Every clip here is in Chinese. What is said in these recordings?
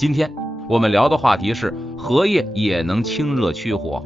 今天我们聊的话题是荷叶也能清热驱火。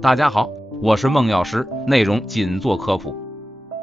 大家好，我是孟药师，内容仅做科普。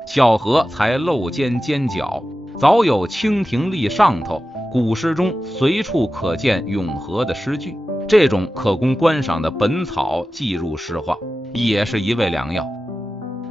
小荷才露尖尖角，早有蜻蜓立上头。古诗中随处可见咏荷的诗句，这种可供观赏的本草记入诗画，也是一味良药。《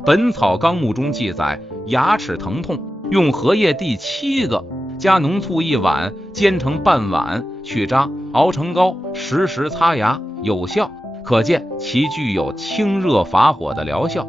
本草纲目》中记载，牙齿疼痛用荷叶第七个，加浓醋一碗，煎成半碗，去渣，熬成膏，时时擦牙，有效。可见其具有清热伐火的疗效。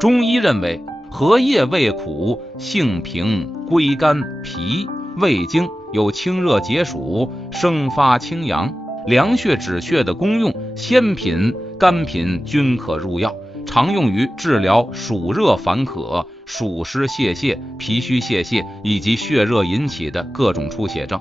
中医认为，荷叶味苦，性平，归肝脾胃经。有清热解暑、生发清阳、凉血止血的功用，鲜品、干品均可入药，常用于治疗暑热烦渴、暑湿泄泻、脾虚泄泻以及血热引起的各种出血症。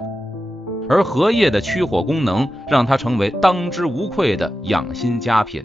而荷叶的驱火功能，让它成为当之无愧的养心佳品。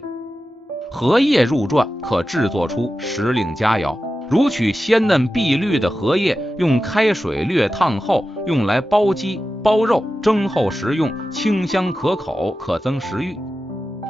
荷叶入馔，可制作出时令佳肴。如取鲜嫩碧绿的荷叶，用开水略烫后，用来煲鸡、煲肉，蒸后食用，清香可口，可增食欲。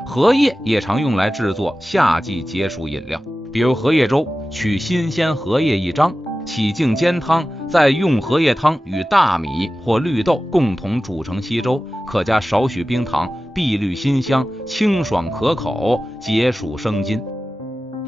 荷叶也常用来制作夏季解暑饮料，比如荷叶粥。取新鲜荷叶一张，起净煎汤，再用荷叶汤与大米或绿豆共同煮成稀粥，可加少许冰糖，碧绿馨香，清爽可口，解暑生津。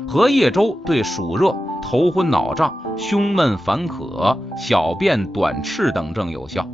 荷叶粥对暑热。头昏脑胀、胸闷烦渴、小便短赤等症有效。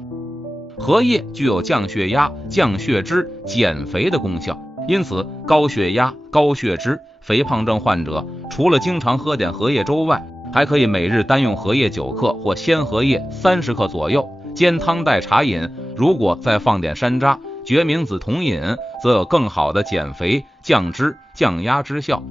荷叶具有降血压、降血脂、减肥的功效，因此高血压、高血脂、肥胖症患者除了经常喝点荷叶粥外，还可以每日单用荷叶九克或鲜荷叶三十克左右煎汤代茶饮。如果再放点山楂、决明子同饮，则有更好的减肥、降脂、降压之效。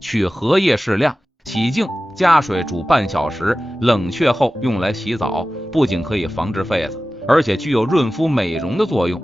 取荷叶适量，洗净。加水煮半小时，冷却后用来洗澡，不仅可以防治痱子，而且具有润肤美容的作用。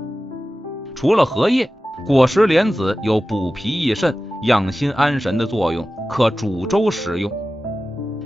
除了荷叶，果实莲子有补脾益肾、养心安神的作用，可煮粥食用。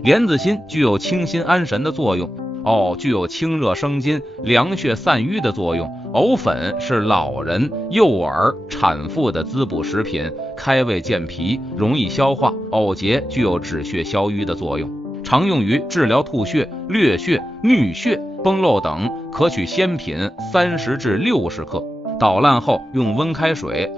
莲子心具有清心安神的作用。哦，具有清热生津、凉血散瘀的作用。藕粉是老人、幼儿、产妇的滋补食品，开胃健脾，容易消化。藕节具有止血消瘀的作用，常用于治疗吐血、掠血、衄血、崩漏等。可取鲜品三十至六十克，捣烂后用温开水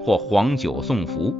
或黄酒送服。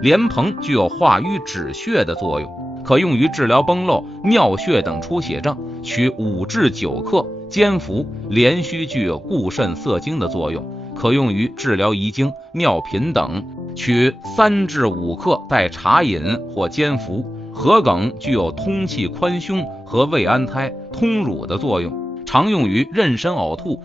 莲蓬具有化瘀止血的作用。可用于治疗崩漏、尿血等出血症，取五至九克煎服。连须具有固肾涩精的作用，可用于治疗遗精、尿频等，取三至五克代茶饮或煎服。荷梗具有通气宽胸和胃安胎、通乳的作用，常用于妊娠呕吐、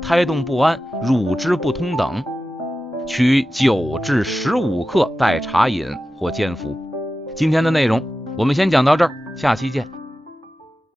胎动不安、乳汁不通等，取九至十五克代茶饮或煎服。今天的内容。我们先讲到这儿，下期见。